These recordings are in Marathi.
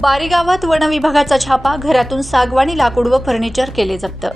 बारी गावात वन विभागाचा छापा घरातून सागवानी लाकूड व फर्निचर केले जप्त.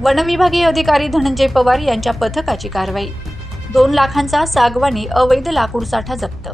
वनविभागीय अधिकारी धनंजय पवार यांच्या पथकाची कारवाई. दोन लाखांचा सागवानी अवैध लाकूड साठा जप्त.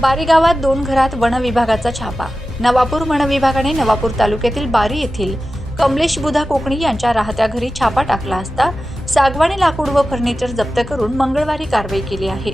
बारी गावात दोन घरात वन विभागाचा छापा. नवापूर वनविभागाने नवापूर तालुक्यातील बारी येथील कमलेश बुधा कोकणी यांच्या राहत्या घरी छापा टाकला असता सागवानी लाकूड व फर्निचर जप्त करून मंगळवारी कारवाई केली आहे.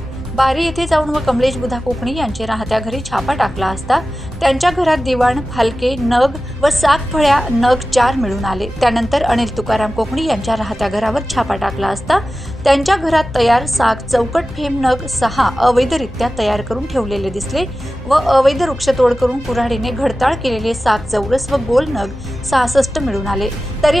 बारी येथे जाऊन व कमलेश बुधा कोकणी यांचे राहत्या घरी छापा टाकला असता त्यांच्या घरात दिवाण फालके नग व सागफळ्या नग चार मिळून आले. त्यानंतर अनिल तुकाराम कोकणी यांच्या राहत्या घरावर छापा टाकला असता त्यांच्या घरात तयार साग चौकट फेम नग सहा अवैधरित्या तयार करून ठेवलेले दिसले व अवैध वृक्षतोड करून कुऱ्हाडीने घडताळ केलेले साग चौरस व गोल नग सहासष्ट मिळून आले. तरी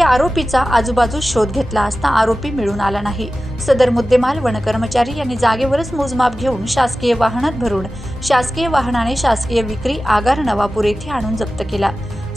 आरोपीचा आजूबाजू शोध घेतला असता आरोपी मिळून आला नाही. सदर मुद्देमाल वन कर्मचारी यांनी जागेवरच मोजमाप घेऊन शासकीय वाहनात भरून शासकीय वाहनाने शासकीय विक्री आगार नवापूर येथे आणून जप्त केला.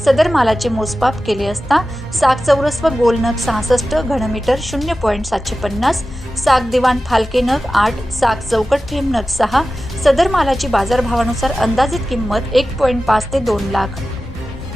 सदर मालाचे मोजमाप केले असता साग चौरस व गोल नग सहासष्ट घनमीटर शून्य पॉईंट सातशे पन्नास साग दिवाण फालके नग आठ साग चौकट फेम नग सहा सदर मालाची बाजारभावानुसार अंदाजित किंमत एक पॉईंट पाच ते दोन लाख.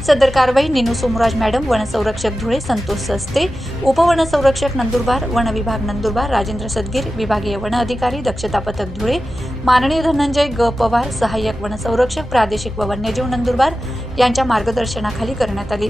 सदर कारवाई निनू सोमराज मॅडम वनसंरक्षक धुळे संतोष सस्ते उपवनसंरक्षक नंदुरबार वन विभाग नंदुरबार राजेंद्र सदगीर विभागीय वन अधिकारी दक्षता पथक धुळे माननीय धनंजय ग पवार सहाय्यक वनसंरक्षक प्रादेशिक व वन्यजीव नंदुरबार यांच्या मार्गदर्शनाखाली करण्यात आली.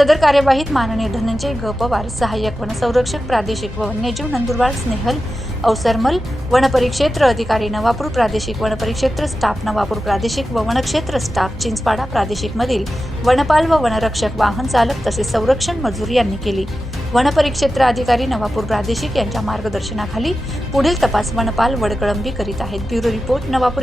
सदर कार्यवाहीत माननीय धनंजय ग पवार सहाय्यक वनसंरक्षक प्रादेशिक व वन्यजीव नंदुरबार स्नेहल अवसरमल वनपरिक्षेत्र अधिकारी नवापूर प्रादेशिक वनपरिक्षेत्र स्टाफ नवापूर प्रादेशिक व वनक्षेत्र स्टाफ चिंचपाडा प्रादेशिकमधील वनपाल व वनरक्षक वाहन चालक तसेच संरक्षण मजूर यांनी केली. वनपरिक्षेत्र अधिकारी नवापूर प्रादेशिक यांच्या मार्गदर्शनाखाली पुढील तपास वनपाल वडकळंबी करीत आहेत. Bureau report Navapur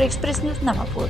express news Navapur.